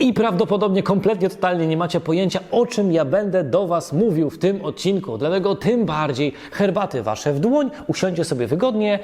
I prawdopodobnie kompletnie, totalnie nie macie pojęcia, o czym ja będę do Was mówił w tym odcinku. Dlatego tym bardziej herbaty Wasze w dłoń, usiądźcie sobie wygodnie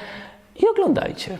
i oglądajcie.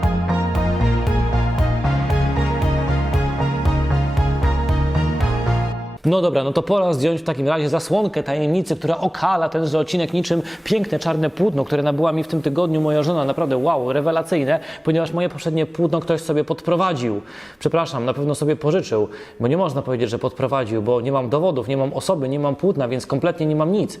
No dobra, no to pora zdjąć w takim razie zasłonkę tajemnicy, która okala tenże odcinek niczym piękne czarne płótno, które nabyła mi w tym tygodniu moja żona. Naprawdę wow, rewelacyjne, ponieważ moje poprzednie płótno ktoś sobie podprowadził. Przepraszam, na pewno sobie pożyczył, bo nie można powiedzieć, że podprowadził, bo nie mam dowodów, nie mam osoby, nie mam płótna, więc kompletnie nie mam nic.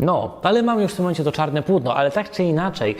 No, ale mam już w tym momencie to czarne płótno, ale tak czy inaczej,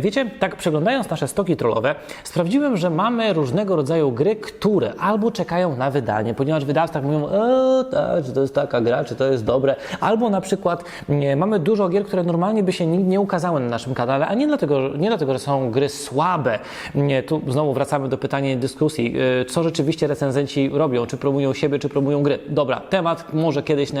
wiecie, tak przeglądając nasze stoki trollowe, sprawdziłem, że mamy różnego rodzaju gry, które albo czekają na wydanie, ponieważ wydawcy mówią, e, tak, czy to jest taka gra, czy to jest dobre, albo na przykład nie, mamy dużo gier, które normalnie by się nigdy nie ukazały na naszym kanale, a nie dlatego, nie dlatego że są gry słabe. Nie, tu znowu wracamy do pytania dyskusji, e, co rzeczywiście recenzenci robią, czy promują siebie, czy promują gry. Dobra, temat może kiedyś na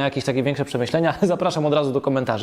jakieś takie większe przemyślenia, zapraszam od razu do komentarzy.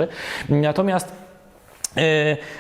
Natomiast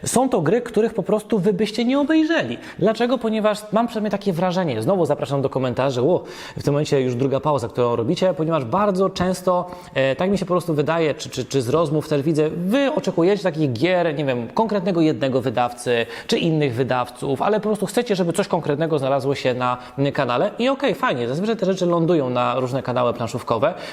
Są to gry, których po prostu wy byście nie obejrzeli. Dlaczego? Ponieważ mam przynajmniej takie wrażenie, znowu zapraszam do komentarzy, o, w tym momencie już druga pauza, którą robicie, ponieważ bardzo często, e, tak mi się po prostu wydaje, czy, czy, czy z rozmów też widzę, wy oczekujecie takich gier, nie wiem, konkretnego jednego wydawcy, czy innych wydawców, ale po prostu chcecie, żeby coś konkretnego znalazło się na kanale i okej, fajnie, zazwyczaj te rzeczy lądują na różne kanały planszówkowe,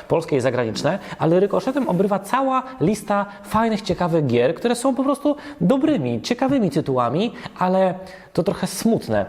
polskie i zagraniczne, ale rykoszetem obrywa cała lista fajnych, ciekawych gier, które są po prostu dobrymi, ciekawymi tytułami, ale to trochę smutne.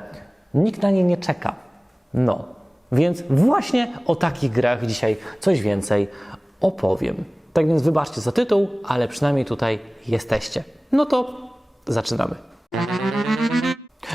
Nikt na nie nie czeka. No, więc właśnie o takich grach dzisiaj coś więcej opowiem. Tak więc wybaczcie za tytuł, ale przynajmniej tutaj jesteście. No to zaczynamy.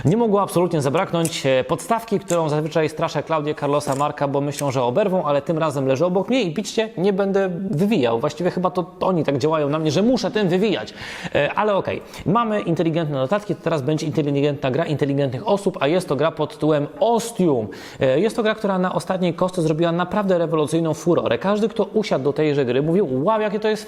Nie mogło absolutnie zabraknąć e, podstawki, którą zazwyczaj straszę Klaudię Carlosa Marka, bo myślą, że oberwą, ale tym razem leży obok mnie i piczcie, nie będę wywijał. Właściwie chyba to oni tak działają na mnie, że muszę tym wywijać. E, Ale okej, mamy inteligentne notatki, teraz będzie inteligentna gra inteligentnych osób, a jest to gra pod tytułem Ostium. E, Jest to gra, która na ostatniej kostce zrobiła naprawdę rewolucyjną furorę. Każdy, kto usiadł do tejże gry, mówił, wow, jakie to jest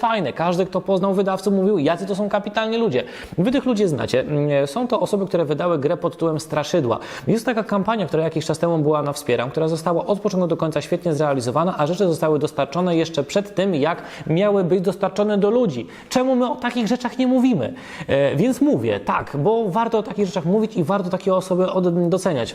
fajne. Każdy, kto poznał wydawców, mówił, jacy to są kapitalni ludzie. Wy tych ludzi znacie. Mm, Są to osoby, które wydały grę pod tytułem Straszydła. Jest taka kampania, która jakiś czas temu była na Wspieram, która została od początku do końca świetnie zrealizowana, a rzeczy zostały dostarczone jeszcze przed tym, jak miały być dostarczone do ludzi. Czemu my o takich rzeczach nie mówimy? E, więc mówię, tak, bo warto o takich rzeczach mówić i warto takie osoby doceniać.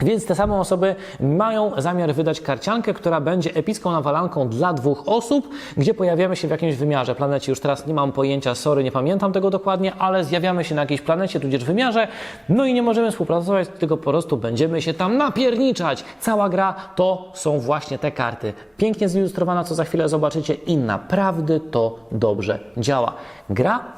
Więc te same osoby mają zamiar wydać karciankę, która będzie epicką nawalanką dla dwóch osób, gdzie pojawiamy się w jakimś wymiarze planecie. Już teraz nie mam pojęcia, sorry, nie pamiętam tego dokładnie, ale zjawiamy się na jakiejś planecie, tudzież wymiarze, no i nie możemy współpracować, tylko po prostu będziemy się tam napierniczać. Cała gra to są właśnie te karty. Pięknie zilustrowana, co za chwilę zobaczycie i naprawdę to dobrze działa. Gra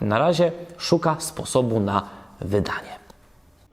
na razie szuka sposobu na wydanie.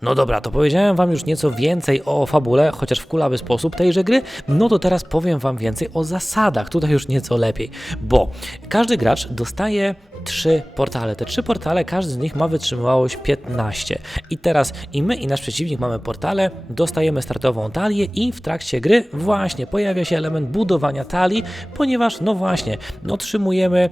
No dobra, to powiedziałem Wam już nieco więcej o fabule, chociaż w kulawy sposób tejże gry. No to teraz powiem Wam więcej o zasadach, tutaj już nieco lepiej, bo każdy gracz dostaje trzy portale. Te trzy portale, każdy z nich ma wytrzymałość 15. I teraz i my, i nasz przeciwnik mamy portale, dostajemy startową talię i w trakcie gry właśnie pojawia się element budowania talii, ponieważ no właśnie, otrzymujemy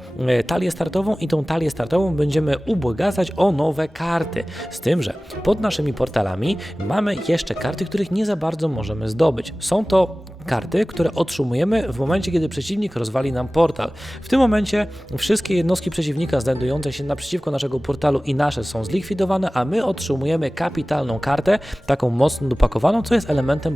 e, talię startową i tą talię startową będziemy ubogacać o nowe karty. Z tym, że pod naszymi portalami mamy jeszcze karty, których nie za bardzo możemy zdobyć. Są to karty, które otrzymujemy w momencie, kiedy przeciwnik rozwali nam portal. W tym momencie wszystkie jednostki przeciwnika znajdujące się naprzeciwko naszego portalu i nasze są zlikwidowane, a my otrzymujemy kapitalną kartę, taką mocno dopakowaną, co jest elementem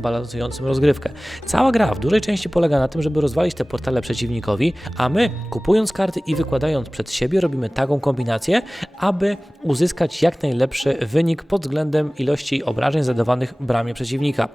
balansującym rozgrywkę. Cała gra w dużej części polega na tym, żeby rozwalić te portale przeciwnikowi, a my kupując karty i wykładając przed siebie robimy taką kombinację, aby uzyskać jak najlepszy wynik pod względem ilości obrażeń zadawanych bramie przeciwnika.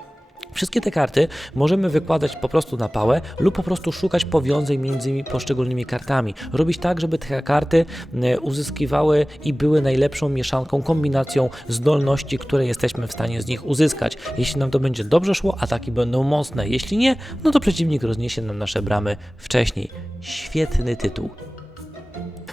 Wszystkie te karty możemy wykładać po prostu na pałę lub po prostu szukać powiązań między poszczególnymi kartami. Robić tak, żeby te karty e, uzyskiwały i były najlepszą mieszanką, kombinacją zdolności, które jesteśmy w stanie z nich uzyskać. Jeśli nam to będzie dobrze szło, ataki będą mocne. Jeśli nie, no to przeciwnik rozniesie nam nasze bramy wcześniej. Świetny tytuł.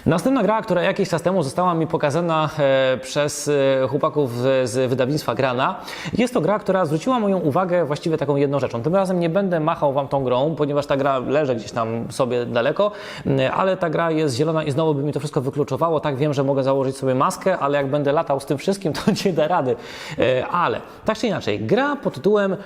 Następna gra, która jakiś czas temu została mi pokazana e, przez e, chłopaków z, wydawnictwa Grana, jest to gra, która zwróciła moją uwagę właściwie taką jedną rzeczą. Tym razem nie będę machał Wam tą grą, ponieważ ta gra leży gdzieś tam sobie daleko, m, ale ta gra jest zielona i znowu by mi to wszystko wykluczowało. Tak wiem, że mogę założyć sobie maskę, ale jak będę latał z tym wszystkim, to nie da rady. E, Ale tak czy inaczej, gra pod tytułem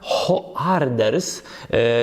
Hoarders,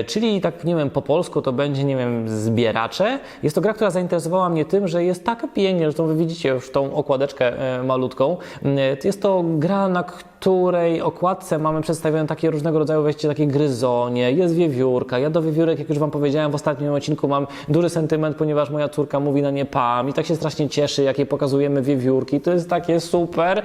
czyli tak nie wiem, po polsku to będzie, nie wiem, zbieracze. Jest to gra, która zainteresowała mnie tym, że jest taka pięknie, że to wy widzicie już tą okładeczkę e, malutką. Mm, Jest to gra, na której okładce mamy przedstawione takie różnego rodzaju, weźcie takie gryzonie, jest wiewiórka. Ja do wiewiórek, jak już Wam powiedziałem w ostatnim odcinku, mam duży sentyment, ponieważ moja córka mówi na nie pam i tak się strasznie cieszy, jak jej pokazujemy wiewiórki. To jest takie super.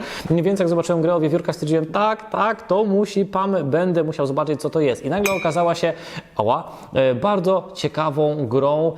Więc jak zobaczyłem grę o wiewiórkach, stwierdziłem, tak, tak, to musi pam, będę musiał zobaczyć, co to jest. I nagle okazała się, ała, e, bardzo ciekawą grą,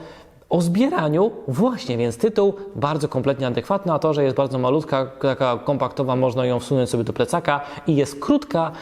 o zbieraniu, właśnie, więc tytuł bardzo kompletnie adekwatny, a to, że jest bardzo malutka, taka kompaktowa, można ją wsunąć sobie do plecaka i jest krótka,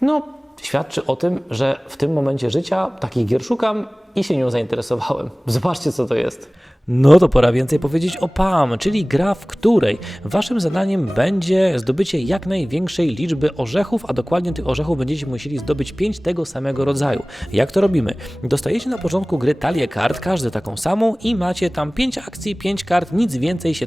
no świadczy o tym, że w tym momencie życia takich gier szukam i się nią zainteresowałem. Zobaczcie, co to jest. No to pora więcej powiedzieć o PAM, czyli gra, w której waszym zadaniem będzie zdobycie jak największej liczby orzechów, a dokładnie tych orzechów będziecie musieli zdobyć 5 tego samego rodzaju. Jak to robimy? Dostajecie na początku gry talię kart, każdy taką samą i macie tam 5 akcji, 5 kart, nic więcej się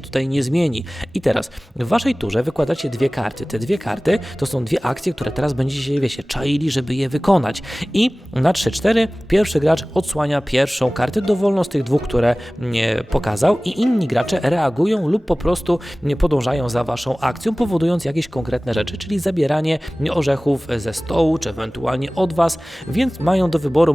tutaj nie zmieni. I teraz w waszej turze wykładacie dwie karty. Te dwie karty to są dwie akcje, które teraz będziecie wiecie, czaili, żeby je wykonać. I na 3-4 pierwszy gracz odsłania pierwszą kartę dowolną z tych dwóch, które nie pokazał i inni gracze reagują lub po prostu podążają za waszą akcją, powodując jakieś konkretne rzeczy, czyli zabieranie orzechów ze stołu, czy ewentualnie od was, więc mają do wyboru,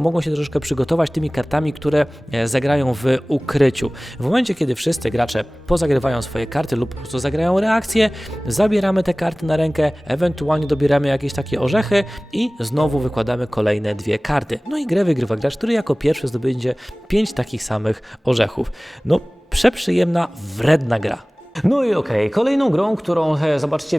mogą się troszeczkę przygotować tymi kartami, które e, zagrają w ukryciu. W momencie, kiedy wszyscy gracze pozagrywają swoje karty lub po prostu zagrają reakcję, zabieramy te karty na rękę, ewentualnie dobieramy jakieś takie orzechy i znowu wykładamy kolejne dwie karty. No i grę wygrywa gracz, który jako pierwszy zdobędzie pięć takich samych orzechów. No, przeprzyjemna, wredna gra. No i okej, kolejną grą, którą e, zobaczycie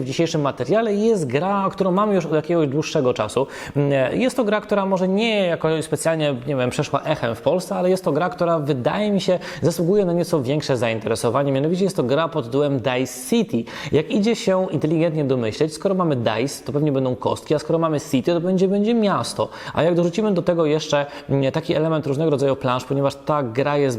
w dzisiejszym materiale jest gra, którą mamy już od jakiegoś dłuższego czasu. Mm, Jest to gra, która może nie jakoś specjalnie, nie wiem, przeszła echem w Polsce, ale jest to gra, która wydaje mi się zasługuje na nieco większe zainteresowanie. Mianowicie jest to gra pod tytułem Dice City. Jak idzie się inteligentnie domyśleć, skoro mamy dice, to pewnie będą kostki, a skoro mamy city, to będzie, będzie miasto. A jak dorzucimy do tego jeszcze mm, taki element różnego rodzaju plansz, ponieważ ta gra jest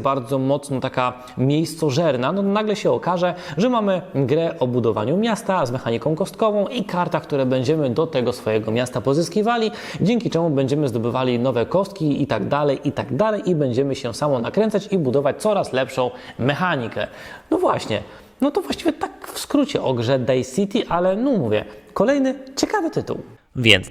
bardzo mocno taka miejscożerna, no nagle się okaże, że mamy grę o budowaniu miasta z mechaniką kostkową i kartach, które będziemy do tego swojego miasta pozyskiwali, dzięki czemu będziemy zdobywali nowe kostki i tak dalej, i tak dalej i będziemy się samo nakręcać i budować coraz lepszą mechanikę. No właśnie, no to właściwie tak w skrócie o grze Day City, ale no mówię, kolejny ciekawy tytuł. Więc,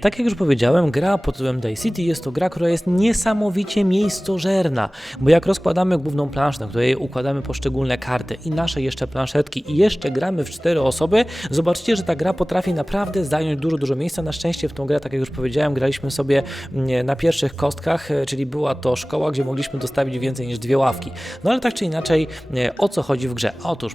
tak jak już powiedziałem, gra pod tytułem Day City jest to gra, która jest niesamowicie miejscożerna, bo jak rozkładamy główną planszę, na której układamy poszczególne karty i nasze jeszcze planszetki i jeszcze gramy w cztery osoby, zobaczcie, że ta gra potrafi naprawdę zająć dużo, dużo miejsca. Na szczęście w tą grę, tak jak już powiedziałem, graliśmy sobie mm, na pierwszych kostkach, e, czyli była to szkoła, gdzie mogliśmy dostawić więcej niż dwie ławki. No ale tak czy inaczej, e, o co chodzi w grze? Otóż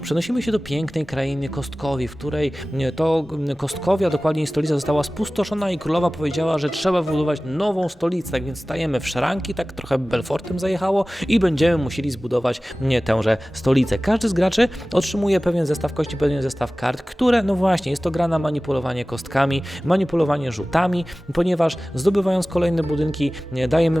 przenosimy się do pięknej krainy Kostkowi, w której e, to Kostkowia, dokładniej stolica została spustoszona i królowa powiedziała, że trzeba wybudować nową stolicę, tak więc stajemy w szranki, tak trochę Belfortem zajechało i będziemy musieli zbudować nie, tęże stolicę. Każdy z graczy otrzymuje pewien zestaw kości, pewien zestaw kart, które, no właśnie, jest to gra na manipulowanie kostkami, manipulowanie rzutami, ponieważ zdobywając kolejne budynki, dajemy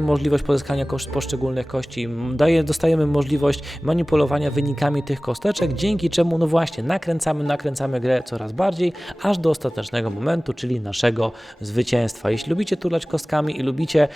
możliwość pozyskania poszczególnych kości, daje, dostajemy możliwość manipulowania wynikami tych kosteczek, dzięki czemu, no właśnie, nakręcamy, nakręcamy grę coraz bardziej, aż do ostatecznego momentu, czyli naszego zwycięstwa. Jeśli lubicie turlać kostkami i lubicie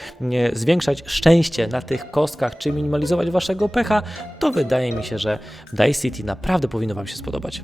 zwiększać szczęście na tych kostkach, czy minimalizować waszego pecha, to wydaje mi się, że Dice City naprawdę powinno wam się spodobać.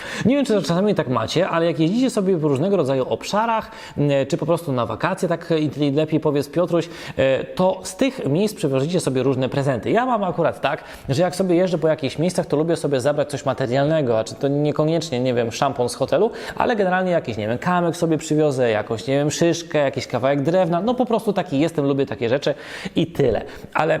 Nie wiem, czy czasami tak macie, ale jak jeździcie sobie w różnego rodzaju obszarach, m, czy po prostu na wakacje, tak lepiej powiedz Piotruś, e, to z tych miejsc przywozicie sobie różne prezenty. Ja mam akurat tak, że jak sobie jeżdżę po jakichś miejscach, to lubię sobie zabrać coś materialnego, a czy to niekoniecznie, nie wiem, szampon z hotelu, ale generalnie jakiś, nie wiem, kamyk sobie przywiozę, jakąś, nie wiem, szyszkę, jakiś kawałek drewna, no po prostu taki jestem, lubię takie rzeczy i tyle. Ale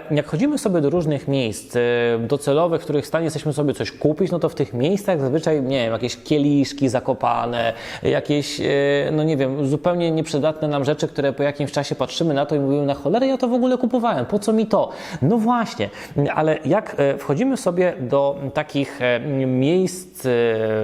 jak chodzimy sobie do różnych miejsc e, docelowych, w których w stanie jesteśmy sobie coś kupić, no to w tych miejscach zazwyczaj, nie wiem, jakieś kieliszki zakopane, jakieś, e, no nie wiem, zupełnie nieprzydatne nam rzeczy, które po jakimś czasie patrzymy na to i mówimy na cholerę, ja to w ogóle kupowałem, po co mi to? No właśnie, ale jak e, wchodzimy sobie do takich e, miejsc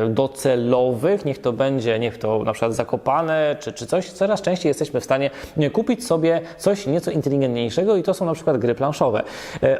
docelowych, niech to będzie, niech to na przykład zakopane, czy, czy coś, coraz częściej jesteśmy w stanie kupić sobie coś nieco inteligentniejszego i to są na przykład gry planszowe.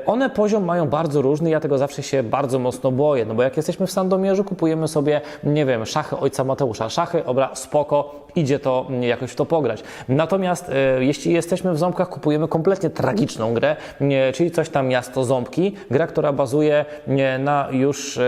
One poziom mają bardzo różny, ja tego zawsze się bardzo mocno boję, no bo jak jesteśmy w Sandomierzu, kupujemy sobie, nie wiem, szachy ojca Mateusza, szachy, obra, spoko, idzie to jakoś w to pograć. Natomiast e, jeśli jesteśmy w ząbkach, kupujemy kompletnie tragiczną grę, nie, czyli coś tam miasto ząbki, gra, która bazuje nie, na już e,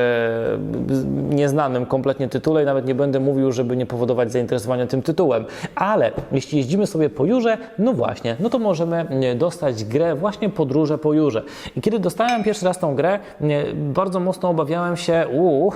nieznanym kompletnie tytule i nawet nie będę mówił, żeby nie powodować zainteresowania tym tytułem. Ale jeśli jeździmy sobie po Jurze, no właśnie, no to możemy dostać grę właśnie Podróże po Jurze. I kiedy dostałem pierwszy raz tą grę, nie, bardzo mocno obawiałem się, uuu,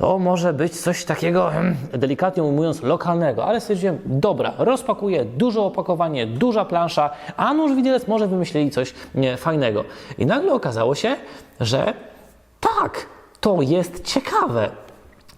o może być coś takiego, hmm, delikatnie ujmując, lokalnego, ale stwierdziłem, dobra, rozpakuję, duże opakowanie, duża plansza, a nuż widelec może wymyśleli coś fajnego. I nagle okazało się, że tak, to jest ciekawe.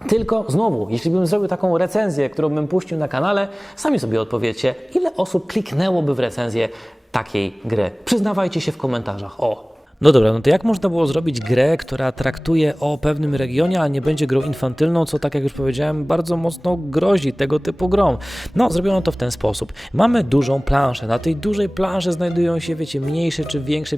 Tylko znowu, jeśli bym zrobił taką recenzję, którą bym puścił na kanale, sami sobie odpowiecie, ile osób kliknęłoby w recenzję takiej gry. Przyznawajcie się w komentarzach. O, no dobra, no to jak można było zrobić grę, która traktuje o pewnym regionie, a nie będzie grą infantylną, co tak jak już powiedziałem, bardzo mocno grozi tego typu grą? No, zrobiono to w ten sposób. Mamy dużą planszę. Na tej dużej planszy znajdują się, wiecie, mniejsze czy większe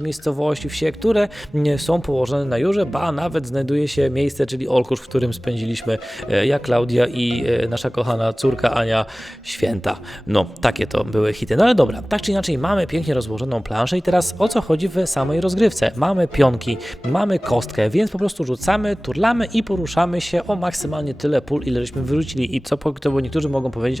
miejscowości, wsie, które nie są położone na Jurze, ba nawet znajduje się miejsce, czyli Olkusz, w którym spędziliśmy e, ja, Klaudia i e, nasza kochana córka Ania święta. No, takie to były hity. No ale dobra, tak czy inaczej mamy pięknie rozłożoną planszę i teraz o co chodzi w samej rozgrywce? Mamy pionki, mamy kostkę, więc po prostu rzucamy, turlamy i poruszamy się o maksymalnie tyle pól, ile żeśmy wyrzucili. I co bo niektórzy mogą powiedzieć,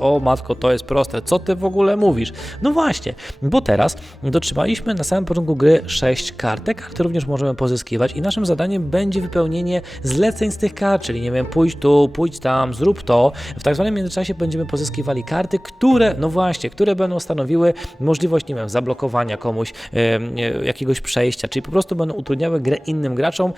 o matko, to jest proste, co ty w ogóle mówisz? No właśnie, bo teraz dotrzymaliśmy na samym początku gry 6 kartek, karty również możemy pozyskiwać i naszym zadaniem będzie wypełnienie zleceń z tych kart, czyli nie wiem, pójdź tu, pójdź tam, zrób to. W tak zwanym międzyczasie będziemy pozyskiwali karty, które, no właśnie, które będą stanowiły możliwość, nie wiem, zablokowania komuś e, jakiegoś przejścia, czyli po prostu będą utrudniały grę innym graczom.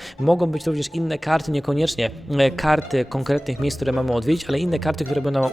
Mogą być również inne karty, niekoniecznie e, karty konkretnych miejsc, które mamy odwiedzić, ale inne karty, które będą nam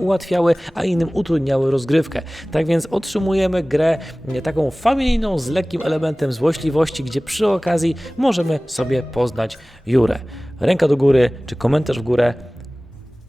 ułatwiały, a innym utrudniały rozgrywkę. Tak więc otrzymujemy grę e, taką familijną, z lekkim elementem złośliwości, gdzie przy okazji możemy sobie poznać Jurę. Ręka do góry, czy komentarz w górę,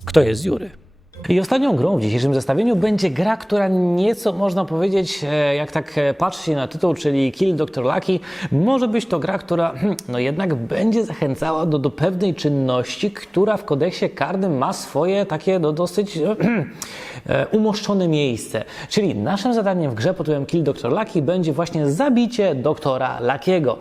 kto jest z Jury. I ostatnią grą w dzisiejszym zestawieniu będzie gra, która nieco można powiedzieć, e, jak tak e, patrzy na tytuł, czyli Kill Dr. Lucky, może być to gra, która hmm, no jednak będzie zachęcała do, do pewnej czynności, która w kodeksie karnym ma swoje takie no, dosyć e, umoszczone miejsce. Czyli naszym zadaniem w grze pod tytułem Kill Dr. Lucky będzie właśnie zabicie doktora Luckiego.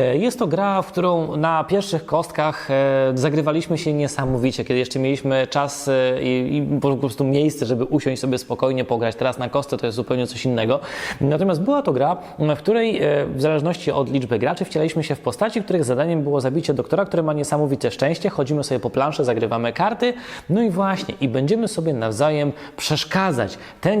Jest to gra, w którą na pierwszych kostkach zagrywaliśmy się niesamowicie, kiedy jeszcze mieliśmy czas i, i po prostu miejsce, żeby usiąść sobie spokojnie pograć. Teraz na kostce to jest zupełnie coś innego. Natomiast była to gra, w której e, w zależności od liczby graczy wcielaliśmy się w postaci, których zadaniem było zabicie doktora, który ma niesamowite szczęście. Chodzimy sobie po planszy, zagrywamy karty, no i właśnie, i będziemy sobie nawzajem przeszkadzać. Ten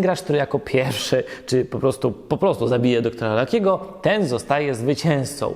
gracz, który jako pierwszy, czy po prostu, po prostu zabije doktora Lakiego, ten zostaje zwycięzcą.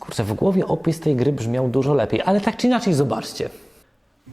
Kurczę, w głowie opis tej gry brzmiał dużo lepiej, ale tak czy inaczej zobaczcie.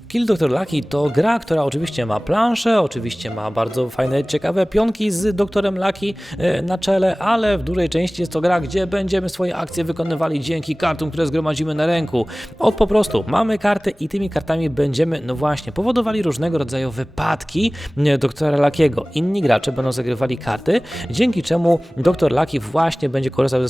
Kill Dr. Lucky to gra, która oczywiście ma planszę, oczywiście ma bardzo fajne, ciekawe pionki z doktorem Lucky e, na czele, ale w dużej części jest to gra, gdzie będziemy swoje akcje wykonywali dzięki kartom, które zgromadzimy na ręku. Od po prostu mamy karty i tymi kartami będziemy, no właśnie, powodowali różnego rodzaju wypadki e, doktora Luckiego. Inni gracze będą zagrywali karty, dzięki czemu doktor Lucky właśnie będzie korzystał ze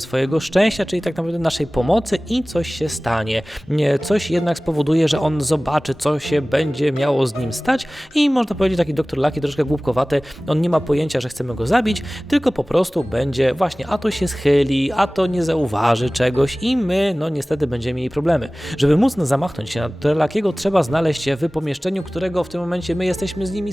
swojego szczęścia, czyli tak naprawdę naszej pomocy i coś się stanie. Nie, Coś jednak spowoduje, że on zobaczy, co się będzie miało z nim stać i można powiedzieć, taki doktor Lucky troszkę głupkowaty, on nie ma pojęcia, że chcemy go zabić, tylko po prostu będzie właśnie, a to się schyli, a to nie zauważy czegoś i my, no niestety będziemy mieli problemy. Żeby móc zamachnąć się na Luckiego, trzeba znaleźć się w pomieszczeniu, którego w tym momencie my jesteśmy z nimi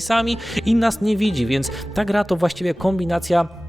sami i nas nie widzi, więc ta gra to właściwie kombinacja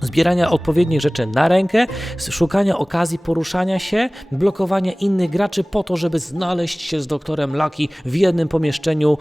zbierania odpowiednich rzeczy na rękę, szukania okazji poruszania się, blokowania innych graczy po to, żeby znaleźć się z doktorem Lucky w jednym pomieszczeniu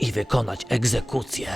i wykonać egzekucję.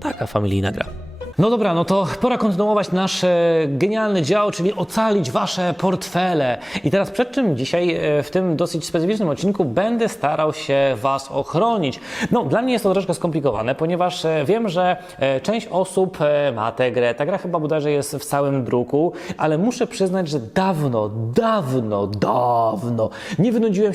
Taka familijna gra. No dobra, no to pora kontynuować nasz e, genialny dział, czyli ocalić wasze portfele. I teraz przed czym dzisiaj e, w tym dosyć specyficznym odcinku będę starał się was ochronić. No, dla mnie jest to troszkę skomplikowane, ponieważ e, wiem, że część osób ma tę grę. Ta gra chyba bodajże jest w całym druku, ale muszę przyznać, że dawno, dawno, dawno nie wynudziłem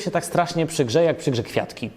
się tak strasznie przy grze, jak przy grze Kwiatki.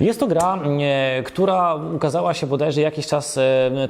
Jest to gra, e, która ukazała się bodajże jakiś czas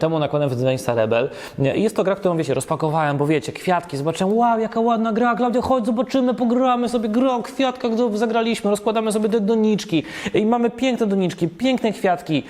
temu nakładem wydawnictwa Rebel. Jest to gra, którą wiecie, rozpakowałem, bo wiecie, kwiatki, zobaczyłem, wow, jaka ładna gra, Klaudia, chodź, zobaczymy, pogramy sobie grę o kwiatkach, zagraliśmy, rozkładamy sobie te doniczki i mamy piękne doniczki, piękne kwiatki.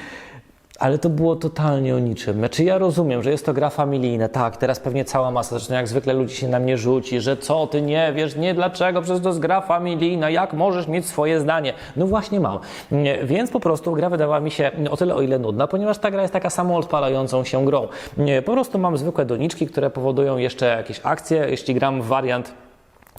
Ale to było totalnie o niczym. Znaczy ja rozumiem, że jest to gra familijna, tak, teraz pewnie cała masa, zresztą jak zwykle ludzi się na mnie rzuci, że co, ty nie wiesz, nie, dlaczego, przecież to jest gra familijna, jak możesz mieć swoje zdanie? No właśnie mam. Nie, Więc po prostu gra wydawała mi się o tyle o ile nudna, ponieważ ta gra jest taka samo odpalającą się grą. Nie, Po prostu mam zwykłe doniczki, które powodują jeszcze jakieś akcje, jeśli gram wariant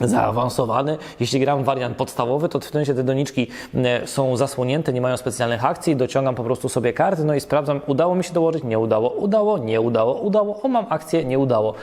zaawansowany. Jeśli gram wariant podstawowy, to w tym te doniczki e, są zasłonięte, nie mają specjalnych akcji, dociągam po prostu sobie karty, no i sprawdzam, udało mi się dołożyć, nie udało, udało, nie udało, udało, o mam akcję, nie udało.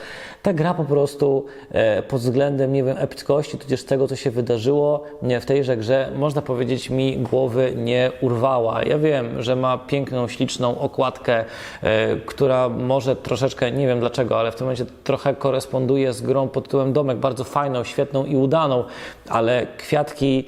Ta gra po prostu e, pod względem, nie wiem, epickości, tudzież tego, co się wydarzyło nie, w tejże grze, można powiedzieć, mi głowy nie urwała. Ja wiem, że ma piękną, śliczną okładkę, e, która może troszeczkę, nie wiem dlaczego, ale w tym momencie trochę koresponduje z grą pod tytułem Domek, bardzo fajną, świetną i udaną, ale kwiatki.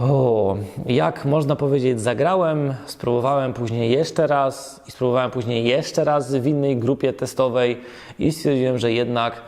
O, jak można powiedzieć, zagrałem, spróbowałem później jeszcze raz i spróbowałem później jeszcze raz w innej grupie testowej i stwierdziłem, że jednak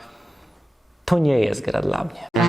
to nie jest gra dla mnie.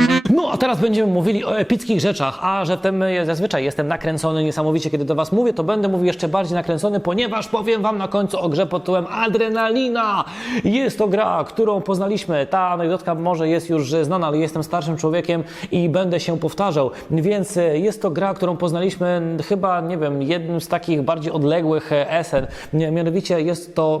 No, a teraz będziemy mówili o epickich rzeczach, a że w tym zazwyczaj jestem nakręcony niesamowicie, kiedy do Was mówię, to będę mówił jeszcze bardziej nakręcony, ponieważ powiem Wam na końcu o grze pod tytułem Adrenalina. Jest to gra, którą poznaliśmy. Ta anegdotka może jest już znana, ale jestem starszym człowiekiem i będę się powtarzał, więc e, jest to gra, którą poznaliśmy chyba, nie wiem, jednym z takich bardziej odległych e, esen. Mianowicie jest to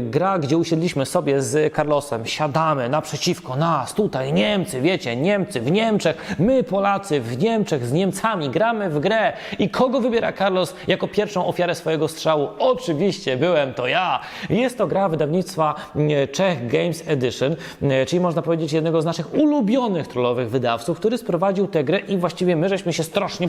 gra, gdzie usiedliśmy sobie z Carlosem, siadamy naprzeciwko nas, tutaj Niemcy, wiecie, Niemcy w Niemczech, my Polacy w Niemczech z Niemcami gramy w grę i kogo wybiera Carlos jako pierwszą ofiarę swojego strzału? Oczywiście byłem to ja. Jest to gra wydawnictwa e, Czech Games Edition, e, czyli można powiedzieć jednego z naszych ulubionych trollowych wydawców, który sprowadził tę grę i właściwie my żeśmy się strasznie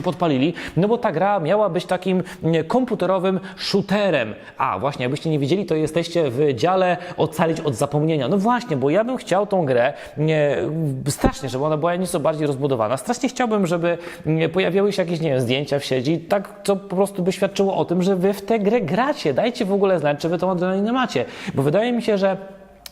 podpalili, no bo ta gra miała być takim e, komputerowym shooterem. A właśnie, jakbyście nie wiedzieli, to jesteście w dziale ocalić od zapomnienia. No właśnie, bo ja bym chciał tą grę nie, strasznie, żeby ona była nieco bardziej rozbudowana. Strasznie chciałbym, żeby nie, pojawiały się jakieś, nie wiem, zdjęcia w sieci, tak co po prostu by świadczyło o tym, że wy w tę grę gracie. Dajcie w ogóle znać, czy wy tą adrenalinę macie, bo wydaje mi się, że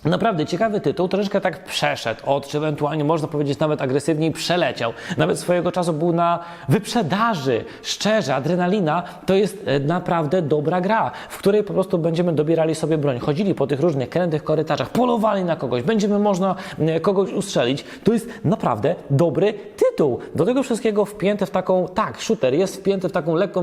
Naprawdę ciekawy tytuł, troszeczkę tak przeszedł od, czy ewentualnie można powiedzieć nawet agresywniej przeleciał. Nawet swojego czasu był na wyprzedaży. Szczerze, adrenalina to jest e, naprawdę dobra gra, w której po prostu będziemy dobierali sobie broń. Chodzili po tych różnych krętych korytarzach, polowali na kogoś, będziemy można e, kogoś ustrzelić. To jest naprawdę dobry tytuł. Do tego wszystkiego wpięte w taką, tak, shooter jest wpięty w taką lekką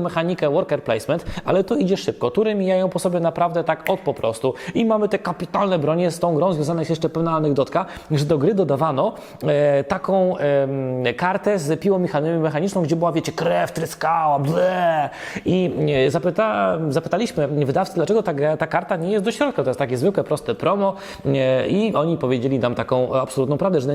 mechanikę worker placement, ale to idzie szybko. Tury mijają po sobie naprawdę tak od po prostu. I mamy te kapitalne bronie z tą grą związana jest jeszcze pewna anegdotka, że do gry dodawano e, taką e, kartę z piłą mechan- mechaniczną, gdzie była, wiecie, krew, tryskała, ble. I e, zapyta, zapytaliśmy wydawcy, dlaczego ta, ta karta nie jest do środka. To jest takie zwykłe, proste promo. E, I oni powiedzieli nam taką absolutną prawdę, że na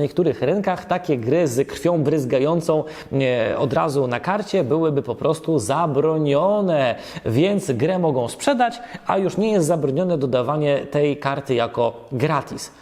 niektórych rynkach takie gry z krwią bryzgającą e, od razu na karcie byłyby po prostu zabronione. Więc grę mogą sprzedać, a już nie jest zabronione dodawanie tej karty jako gratis.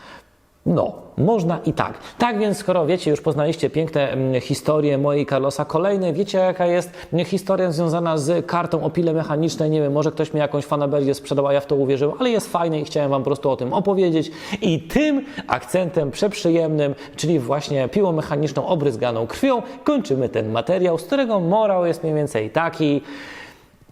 No, można i tak. Tak więc, skoro wiecie, już poznaliście piękne mm, historie mojej Carlosa, kolejne, wiecie jaka jest mm, historia związana z kartą o pile mechanicznej, nie wiem, może ktoś mi jakąś fanaberię sprzedał, a ja w to uwierzyłem, ale jest fajne i chciałem Wam po prostu o tym opowiedzieć. I tym akcentem przeprzyjemnym, czyli właśnie piłą mechaniczną obryzganą krwią, kończymy ten materiał, z którego morał jest mniej więcej taki,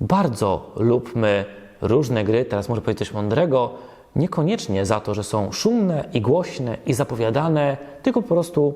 bardzo lubmy różne gry, teraz może powiedzieć coś mądrego, niekoniecznie za to, że są szumne i głośne i zapowiadane, tylko po prostu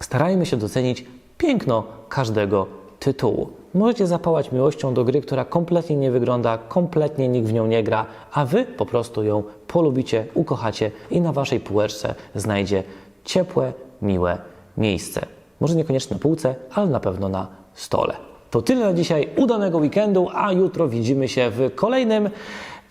starajmy się docenić piękno każdego tytułu. Możecie zapałać miłością do gry, która kompletnie nie wygląda, kompletnie nikt w nią nie gra, a wy po prostu ją polubicie, ukochacie i na waszej półeczce znajdzie ciepłe, miłe miejsce. Może niekoniecznie na półce, ale na pewno na stole. To tyle na dzisiaj. Udanego weekendu, a jutro widzimy się w kolejnym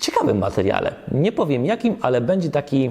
ciekawym materiale. Nie powiem jakim, ale będzie taki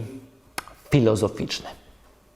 filozoficzny.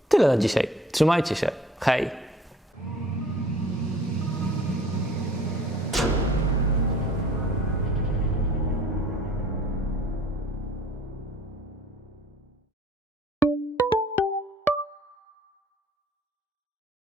Tyle na dzisiaj. Trzymajcie się. Hej!